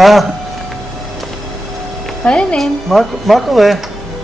אה, העניינים. מה- מה קורה?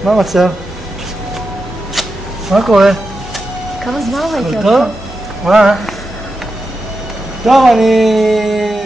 מה המצב? מה קורה? כמה זמן ראיתי טוב? אותך. מה? טוב, אני...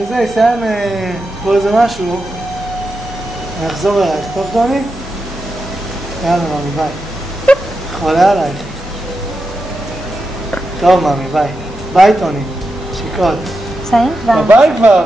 זה, אסיים אה, פה איזה משהו. אני אחזור אלייך. טוב, טוני? יאללה, מאמי, ביי. חולה עלייך. טוב, מאמי, ביי. ביי, טוני. שיקות. תסיים כבר. ביי כבר.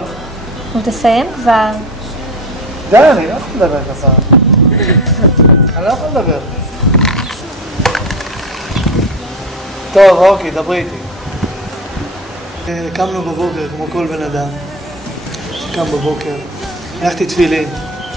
נו, תסיים כבר. די, אני לא יכול לדבר ככה. אני לא יכול לדבר. טוב, אוקיי, דברי איתי. אה, קמנו בבוקר, כמו כל בן אדם שקם בבוקר. הלכתי תפילין,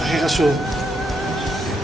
הכי חשוב.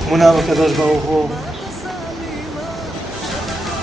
אמונה בקדוש ברוך הוא.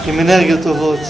עם אנרגיות טובות.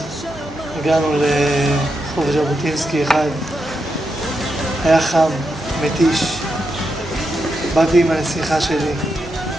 הגענו לרחוב ז'בוטינסקי אחד. היה חם, מתיש. באתי עם הנסיכה שלי,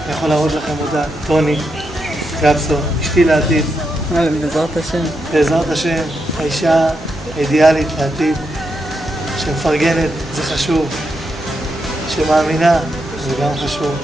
אני יכול להראות לכם אותה, טוני גפסו, אשתי לעתיד, בעזרת השם. בעזרת השם, האישה האידיאלית לעתיד, שמפרגנת, זה חשוב, שמאמינה, זה גם חשוב.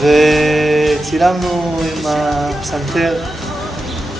וצילמנו עם הפסנתר,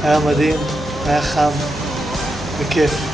היה מדהים, היה חם וכיף.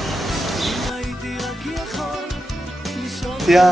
ים,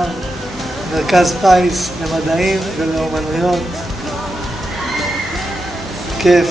מרכז פיס למדעים ולאומנויות. כיף,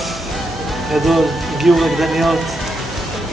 גדול, הגיעו רקדניות.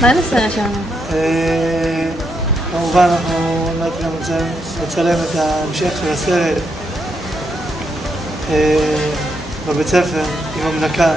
מה נעשה שם? אה, כמובן אנחנו עוד מעט גם נצלם- את ההמשך של הסרט אה, בבית ספר עם המנקה.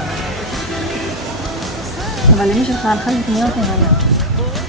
אבל אמא שלך הלכה לקניות נראה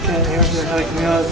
כן, אמא שלי הלכה לקניות.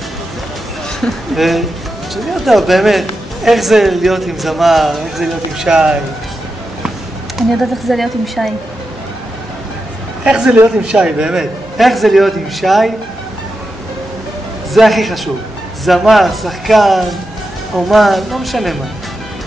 ותשאלי אותה באמת, איך זה להיות עם זמר, איך זה להיות עם שי, אני יודעת איך זה להיות עם שי. איך זה להיות עם שי, באמת. איך זה להיות עם שי, זה הכי חשוב. זמר, שחקן, אומן, לא משנה מה.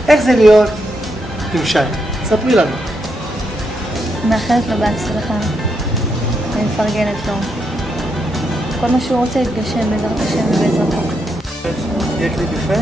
איך זה להיות עם שי? ספרי לנו. מאחלת לו בהצלחה. אני מפרגנת לו. כל מה שהוא רוצה יתגשם בעזרת השם ובעזרתו. יהיה קליפ יפה?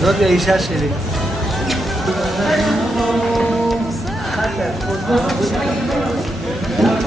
זאת האישה שלי.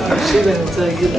תקשיבי, אני רוצה להגיד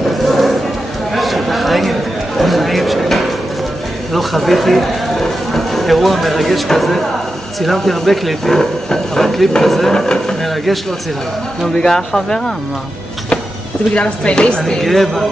שבחיים, בחיים שלי, לא חוויתי אירוע מרגש כזה. צילמתי הרבה קליפים, אבל קליפ כזה מרגש לא צילמתי. נו, בגלל החברה, מה? זה בגלל אני הסטייליסטים. גאה בה.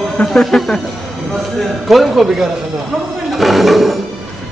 קודם כל בגלל החברה.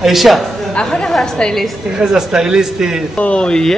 האישה. אחר כך הסטייליסטים. אחרי זה הסטייליסטית. אוי,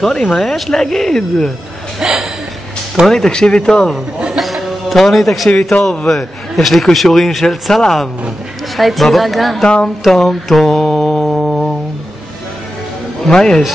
טוני, מה יש להגיד? טוני, תקשיבי טוב. טוני, תקשיבי טוב. יש לי כישורים של צלם. שי גם. טום טום טום. מה יש?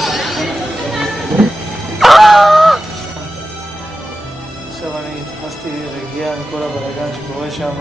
עכשיו אני התייחסתי רגיעה מכל הבלאגן שקורה שם,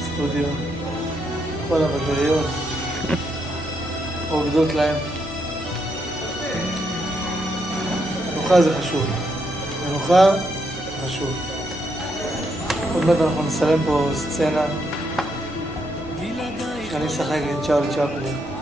סטודיו, כל הבגריות, רוקדות להם. מנוחה זה חשוב. מנוחה זה חשוב. עוד מעט אנחנו נסיים פה סצנה שאני אשחק את צ'ארלי צ'פלין.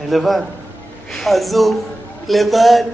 אני לבד. עזוב, לבד.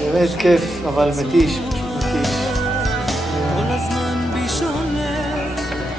באמת כיף, אבל מתיש, פשוט מתיש.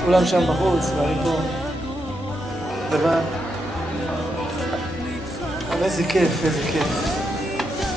כולם שם בחוץ, ואני פה לבד. אבל איזה כיף, איזה כיף.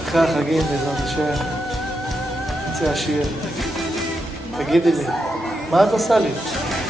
אחרי החגים, בעזרת השם, יצא השיר. תגידי לי, מה את עושה לי?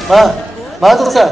מה? מה את רוצה?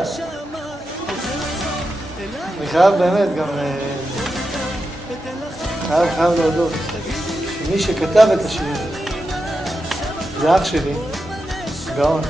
חייב באמת גם... אה, חייב, חייב להודות. שמי שכתב את השיר זה אח שלי, גאון.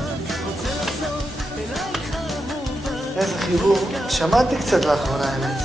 איזה חיבור. שמעתי קצת לאחרונה האמת.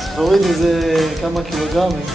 צריך להוריד איזה כמה קילוגרמים.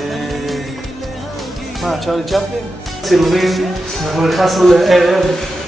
אה, מה, צ'רלי צ'פלין? צילומים, אנחנו נכנסנו לערב.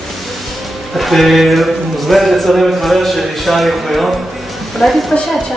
את אה, מוזמנת לצלם את חבר שלי, שי אוחיון. אולי תתפשט, שי.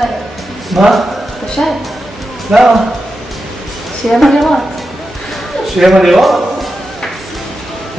מה? תתפשט. למה? שיהיה מה לראות. שיהיה מה לראות?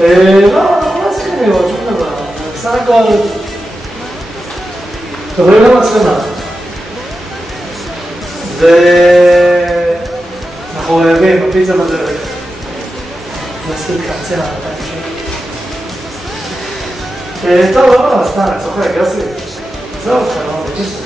אה, לא, אנחנו לא צריכים לראות שום דבר. בסך הכל... לי למצלמה. ואנחנו רעבים, הפיצה בדרך. נספיק קצר, טוב, לא נורא, סתם, אני צוחק, יוסי. עזוב אותך, לא בקיצור.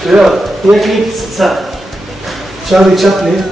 שטויות, תהיה קליפ פצצה. צ'רלי צ'פלין.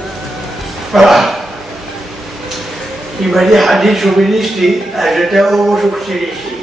אם אני חדיש ומיניסטי, אז אתה הומו שוקסיליסטי.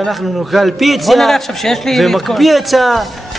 אנחנו נאכל פיצה, בוא נראה עכשיו שיש לי ומקפיצה,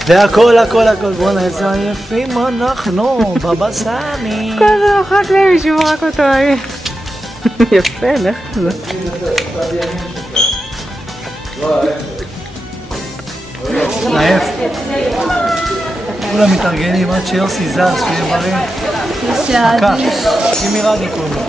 והכל הכל הכל, בואנה איזה עייפים אנחנו, בבא סמי. כל זה אוכלת להם מישהו רק אותו. יפה, לך זה. עייף. כולם מתארגנים עד שיוסי זז, שיהיה בריא. קח, האדיש, שימי רדי קוראים לו.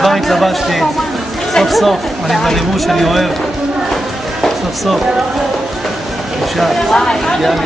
כבר התלבשתי, סוף סוף, אני בלימוד שאני אוהב. סוף סוף. אישה, יאללה.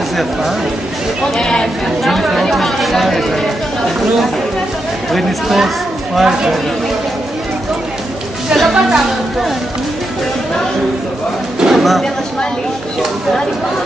איזה יפה,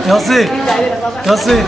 יוסי, יוסי,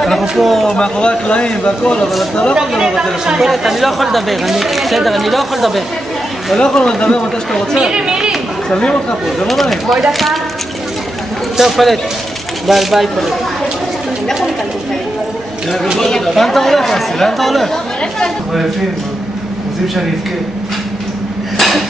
אנחנו פה מאחורי הקלעים והכל, אבל אתה לא יכול לדבר בטלפון. אני לא יכול לדבר, אני... בסדר, אני לא יכול לדבר. אתה לא יכול לדבר מתי שאתה רוצה. מירי, מירי. שמים אותך פה, זה לא נעים. בואי דקה. טוב, פלט. ביי, ביי, פלט. לאן אתה הולך, אסי? לאן אתה הולך? אנחנו רעבים, רוצים שאני אבכה.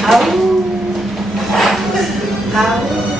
אאו. אאו.